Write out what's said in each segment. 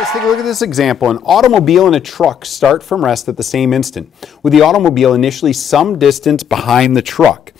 Let's take a look at this example. An automobile and a truck start from rest at the same instant, with the automobile initially some distance behind the truck.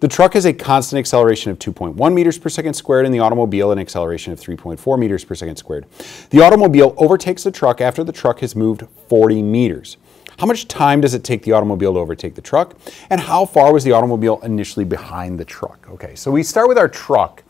The truck has a constant acceleration of 2.1 meters per second squared and the automobile an acceleration of 3.4 meters per second squared. The automobile overtakes the truck after the truck has moved 40 meters. How much time does it take the automobile to overtake the truck? And how far was the automobile initially behind the truck? Okay, so we start with our truck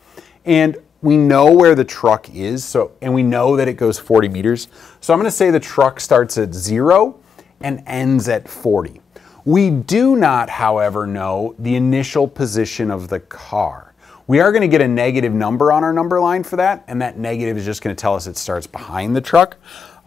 and we know where the truck is, so and we know that it goes 40 meters. So I'm going to say the truck starts at zero and ends at 40. We do not, however, know the initial position of the car. We are going to get a negative number on our number line for that, and that negative is just going to tell us it starts behind the truck.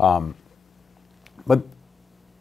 Um, but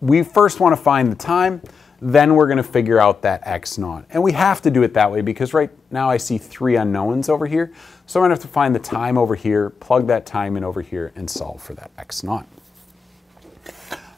we first want to find the time, then we're going to figure out that x naught. And we have to do it that way because right now I see three unknowns over here. So I'm going to have to find the time over here, plug that time in over here, and solve for that x naught.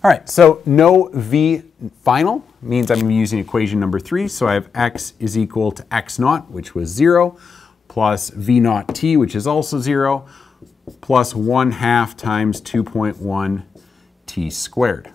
All right, so no v final means I'm using equation number three. So I have x is equal to x naught, which was zero, plus v naught t, which is also zero, plus one half times 2.1 t squared.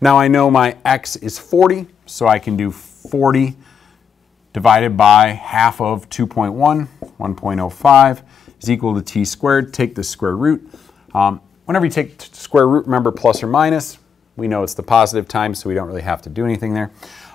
Now I know my x is 40, so I can do 40 divided by half of 2.1, 1.05 is equal to t squared. Take the square root. Um, Whenever you take square root, remember plus or minus. We know it's the positive time, so we don't really have to do anything there.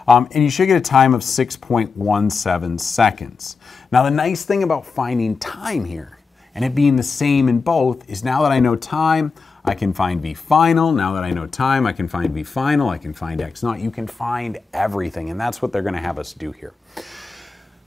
Um, and you should get a time of 6.17 seconds. Now the nice thing about finding time here, and it being the same in both, is now that I know time, I can find V final. Now that I know time, I can find V final, I can find X naught. You can find everything, and that's what they're gonna have us do here.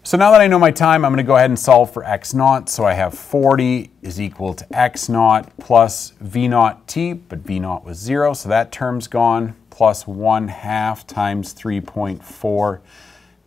So now that I know my time, I'm going to go ahead and solve for x naught. So I have 40 is equal to x naught plus v naught t, but v naught was 0, so that term's gone, plus 1 half times 3.4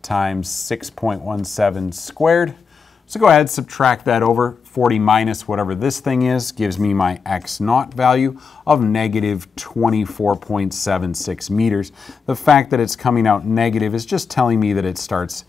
times 6.17 squared. So go ahead, subtract that over. 40 minus whatever this thing is gives me my x naught value of negative 24.76 meters. The fact that it's coming out negative is just telling me that it starts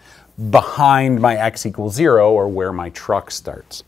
behind my x equals 0 or where my truck starts.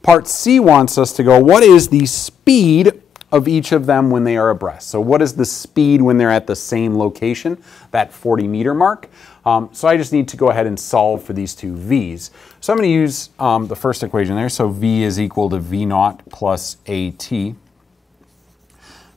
Part C wants us to go, what is the speed of each of them when they are abreast? So what is the speed when they're at the same location, that 40 meter mark? Um, so I just need to go ahead and solve for these two v's. So I'm going to use um, the first equation there. So v is equal to v naught plus at.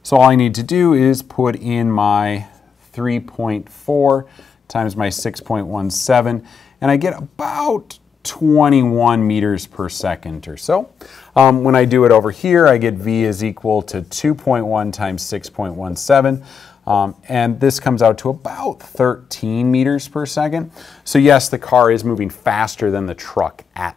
So all I need to do is put in my 3.4 times my 6.17, and I get about 21 meters per second or so. Um, when I do it over here, I get V is equal to 2.1 times 6.17. Um, and this comes out to about 13 meters per second. So yes, the car is moving faster than the truck at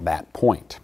that point.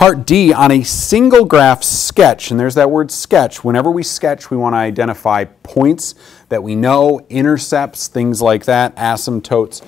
Part D, on a single graph sketch, and there's that word sketch. Whenever we sketch, we want to identify points that we know, intercepts, things like that, asymptotes.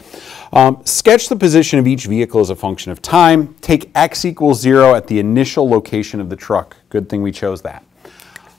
Um, sketch the position of each vehicle as a function of time. Take x equals 0 at the initial location of the truck. Good thing we chose that.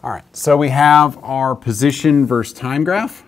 All right, so we have our position versus time graph.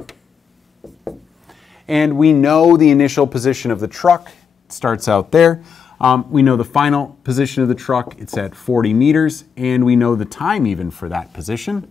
And we know the initial position of the truck. Starts out there. Um, we know the final position of the truck, it's at 40 meters, and we know the time even for that position.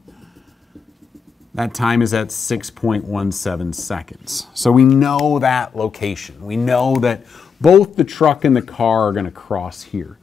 That time is at 6.17 seconds. So we know that location. We know that both the truck and the car are going to cross here.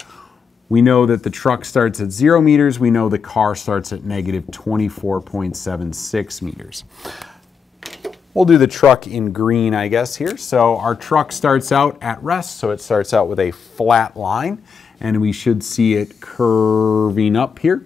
We know that the truck starts at zero meters. We know the car starts at negative 24.76 meters. We'll do the truck in green, I guess, here. So our truck starts out at rest, so it starts out with a flat line, and we should see it curving up here.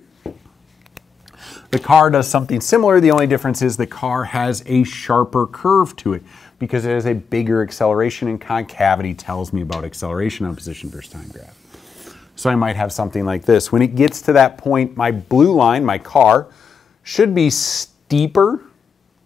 The car does something similar. The only difference is the car has a sharper curve to it because it has a bigger acceleration and concavity tells me about acceleration on position versus time graph. So I might have something like this. When it gets to that point, my blue line, my car, should be steeper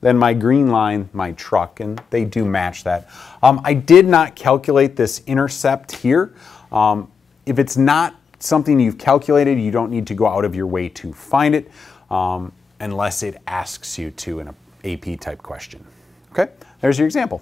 than my green line, my truck, and they do match that. Um, I did not calculate this intercept here. Um, if it's not something you've calculated, you don't need to go out of your way to find it um, unless it asks you to in an AP type question. Okay, there's your example.